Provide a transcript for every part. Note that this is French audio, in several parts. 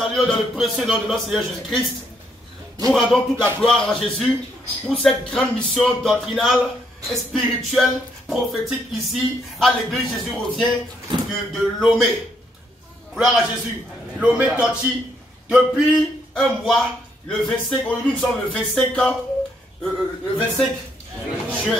nom de notre Seigneur Jésus-Christ, nous rendons toute la gloire à Jésus pour cette grande mission doctrinale et spirituelle, prophétique ici à l'église. Jésus revient de, Lomé. Gloire à Jésus. Lomé Tochi, depuis un mois, le 25, nous sommes le 25 ans, euh, euh, le 25 juin.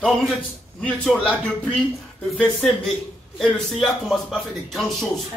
Donc nous étions là depuis le 25 mai. Et le Seigneur commence à faire des grandes choses.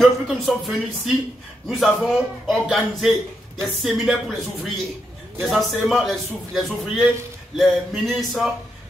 Depuis que nous sommes venus ici, nous avons organisé des séminaires pour les ouvriers, des enseignements, les, ouvriers, les ministres,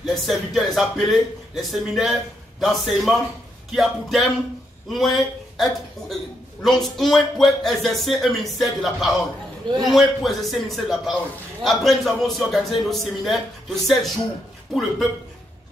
les serviteurs, les appelés, les séminaires d'enseignement qui a pour thème être, pour exercer un ministère de la parole. Moins pour exercer un ministère de la parole. Après, nous avons aussi organisé nos séminaires de 7 jours pour le peuple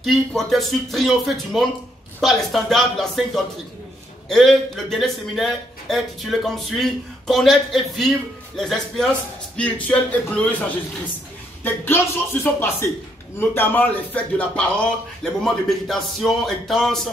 qui portait sur triompher du monde par les standards de la Sainte Doctrine. Et le dernier séminaire est intitulé comme suit Connaître et vivre les expériences spirituelles et glorieuses en Jésus-Christ. Des grandes choses se sont passées, notamment les fêtes de la parole, les moments de méditation intense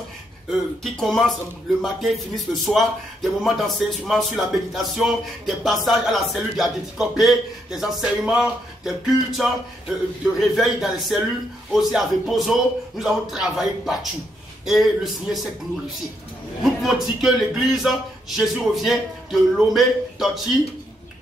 euh, qui commencent le matin et finissent le soir, des moments d'enseignement sur la méditation, des passages à la cellule d'Adéticopé, des enseignements, des cultes, euh, de réveil dans les cellules, aussi avec Pozo. Nous avons travaillé partout et le Seigneur s'est glorifié. Nous pouvons dire que l'église, Jésus revient de Lomé, Toti,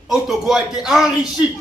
au Togo a été enrichi de,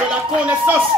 la connaissance,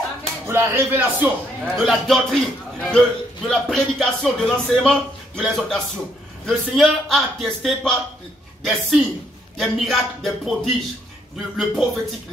de la révélation, de la doctrine, de, la prédication, de l'enseignement, de l'exhortation. Le Seigneur a attesté par des signes, des miracles, des prodiges, le, prophétique,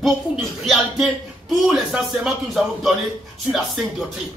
beaucoup de réalités pour les enseignements que nous avons donnés sur la Sainte Doctrine.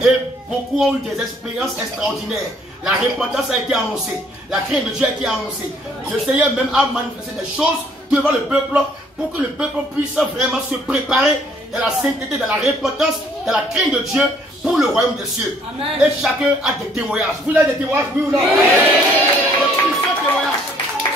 Et beaucoup ont eu des expériences extraordinaires. La repentance a été annoncée. La crainte de Dieu a été annoncée. Le Seigneur même a manifesté des choses devant le peuple pour que le peuple puisse vraiment se préparer dans la sainteté, dans la repentance, dans la crainte de Dieu pour le royaume des cieux. Et chacun a des témoignages. Vous avez des témoignages, oui ou non? Oui.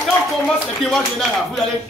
Quand on commence les témoignages, vous allez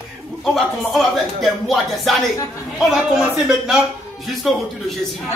on va, faire des mois, des années. On va commencer maintenant jusqu'au retour de Jésus. Nous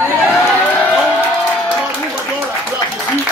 rendons la gloire à Jésus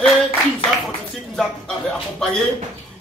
et qui nous a protégés, qui nous a accompagnés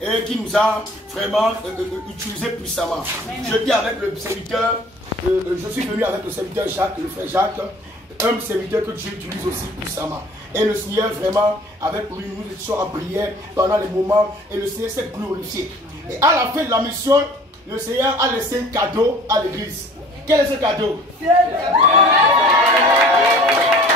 et qui nous a vraiment euh, euh, euh, utilisés puissamment. Je dis avec le serviteur, je suis venu avec le serviteur Jacques, le frère Jacques, un serviteur que Dieu utilise aussi puissamment. Et le Seigneur, vraiment, avec lui, nous étions en prière pendant les moments et le Seigneur s'est glorifié. Et à la fin de la mission, le Seigneur a laissé un cadeau à l'église. Quel est ce cadeau? Il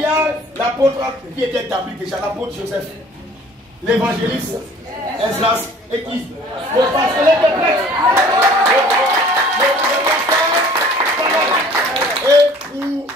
y a, l'apôtre qui était établi déjà, l'apôtre Joseph, l'évangéliste, Esdras et qui? Le pasteur prêtre. Et pour,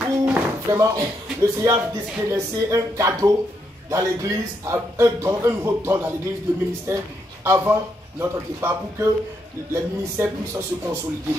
pour vraiment le Seigneur a décidé de laisser un cadeau dans l'église, un don, un nouveau don dans l'église de ministère avant notre départ pour que les ministères puissent se consolider.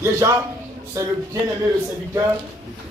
Déjà, c'est le bien-aimé, le serviteur,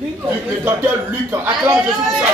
le docteur Luc. Acclame Jésus pour ça.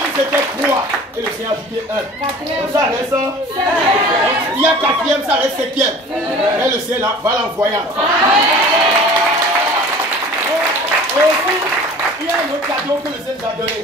Ils étaient trois et le Seigneur a ajouté un. Donc ça reste. Il y a quatrième, ça reste septième. Mais le Seigneur va l'envoyer. Aussi, un autre cadeau que le Seigneur nous a donné.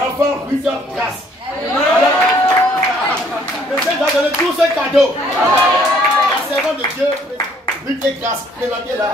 L'enfant Ruth Grâce. Le Seigneur nous a donné tous ces cadeaux. La servante de Dieu, Ruth et Grâce, présentez là.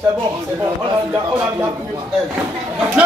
C'est bon, c'est bon. On a, a, on a plus de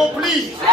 accompli.